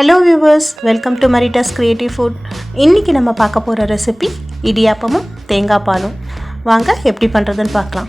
Hello viewers welcome to Marita's creative food இன்றைக்கி நம்ம பார்க்க போகிற ரெசிபி இடியாப்பமும் தேங்காய் பாலும். வாங்க எப்படி பண்ணுறதுன்னு பார்க்கலாம்.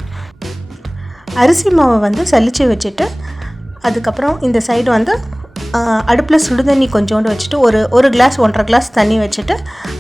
அரிசி மாவை வந்து சலிச்சு வச்சுட்டு அதுக்கப்புறம் இந்த சைடு வந்து அடுப்பில் சுடுதண்ணி கொஞ்சோண்டு வச்சுட்டு ஒரு ஒரு கிளாஸ் ஒன்றரை கிளாஸ் தண்ணி வச்சுட்டு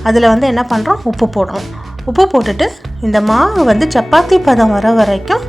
அதில் வந்து என்ன பண்ணுறோம் உப்பு போடுறோம். உப்பு போட்டுட்டு இந்த மாவு வந்து சப்பாத்தி பதம் வர வரைக்கும்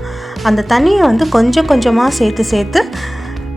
அந்த தண்ணியை வந்து கொஞ்சம் கொஞ்சமாக சேர்த்து சேர்த்து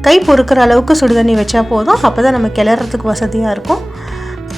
கை பொறுக்கிற அளவுக்கு சுடுதண்ணி வச்சா போதும். அப்போ தான் நம்ம கிளறதுக்கு வசதியாக இருக்கும்.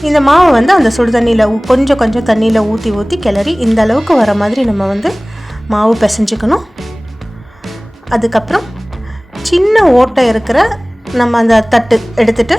இந்த மாவை வந்து அந்த சுடுதண்ணியில் கொஞ்சம் கொஞ்சம் தண்ணியில் ஊற்றி ஊற்றி கிளறி இந்த அளவுக்கு வர மாதிரி நம்ம வந்து மாவு பிசைஞ்சுக்கணும். அதுக்கப்புறம் சின்ன ஓட்டை இருக்கிற நம்ம அந்த தட்டு எடுத்துகிட்டு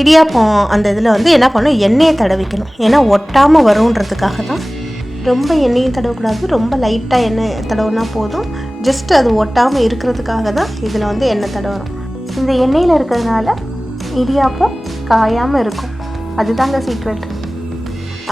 இடியாப்பம் அந்த இதில் வந்து என்ன பண்ணணும்? எண்ணெயை தடவிக்கணும். ஏன்னா ஒட்டாமல் வரும்ன்றதுக்காக தான் ரொம்ப எண்ணெயும் தடவக்கூடாது. ரொம்ப லைட்டாக எண்ணெய் தடவுனா போதும். ஜஸ்ட் அது ஒட்டாமல் இருக்கிறதுக்காக தான் இதில் வந்து எண்ணெய் தடவுறோம் இந்த எண்ணெயில் இருக்கிறதுனால இடியாப்பம் காயாமல் இருக்கும். அதுதாங்க சீக்ரெட்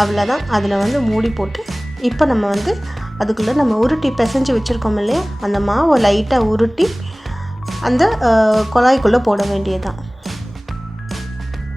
அவ்வளோதான் அதில் வந்து மூடி போட்டு இப்போ நம்ம வந்து அதுக்குள்ளே நம்ம உருட்டி பிசைஞ்சு வச்சுருக்கோம் இல்லையா? அந்த மாவை லைட்டாக உருட்டி அந்த குழாய்க்குள்ளே போட வேண்டியதுதான்.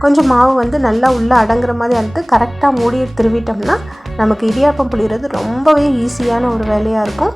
கொஞ்சம் மாவு வந்து நல்லா உள்ளே அடங்குற மாதிரி அடுத்து கரெக்டாக மூடி திருவிட்டோம்னா நமக்கு இடியாப்பம் புளிகிறது ரொம்பவே ஈஸியான ஒரு வேலையாக இருக்கும்.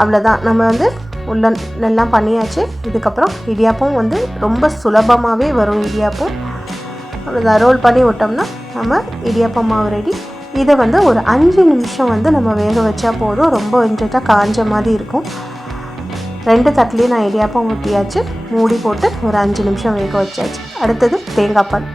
அவ்வளோதான் நம்ம வந்து உள்ள எல்லாம் பண்ணியாச்சு. இதுக்கப்புறம் இடியாப்பம் வந்து ரொம்ப சுலபமாகவே வரும் இடியாப்பம். அவ்வளோதான் ரோல் பண்ணி விட்டோம்னா நம்ம இடியாப்பம் மாவு ரெடி இதை வந்து ஒரு அஞ்சு நிமிஷம் வந்து நம்ம வேக வச்சா போதும். ரொம்ப இன்ட்ரெஸ்ட்டாக காஞ்ச மாதிரி இருக்கும். ரெண்டு தட்டிலையும் நான் இடியாப்பம் ஊற்றியாச்சு மூடி போட்டு ஒரு அஞ்சு நிமிஷம் வேக வச்சாச்சு. அடுத்தது தேங்காய் பால்.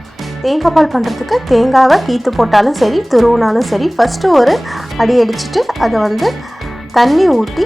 தேங்காய் பால் பண்ணுறதுக்கு தேங்காவை கீத்து போட்டாலும் சரி துருவினாலும் சரி ஃபஸ்ட்டு ஒரு அடி அடிச்சுட்டு அதை வந்து தண்ணி ஊற்றி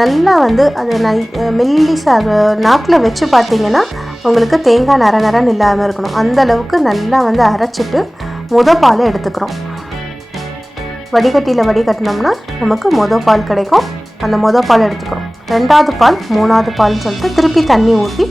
நல்லா வந்து அதை நை மெல்லிசாக அது நாக்கில் வச்சு பார்த்தீங்கன்னா உங்களுக்கு தேங்காய் நர நரன்னு இல்லாமல் இருக்கணும். அந்த அளவுக்கு நல்லா வந்து அரைச்சிட்டு முத பாலை எடுத்துக்கிறோம். வடிகட்டியில் வடிகட்டினோம்னா நமக்கு மொதல் பால் கிடைக்கும். அந்த மொதல் பால் எடுத்துக்கிறோம். ரெண்டாவது பால் மூணாவது பால்னு சொல்லிட்டு திருப்பி தண்ணி ஊற்றி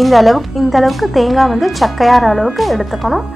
இந்த அளவுக்கு இந்த அளவுக்கு தேங்காய் வந்து சக்கையார அளவுக்கு எடுத்துக்கணும்.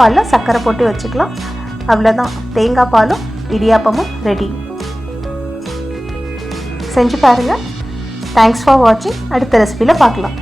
பாலில் சர்க்கரை போட்டு வச்சுக்கலாம். அவ்வளோதான் தேங்காய் பாலும் இடியாப்பமும் ரெடி செஞ்சு பாருங்கள் தேங்க்ஸ் ஃபார் வாட்சிங் அடுத்த ரெசிபியில் பார்க்கலாம்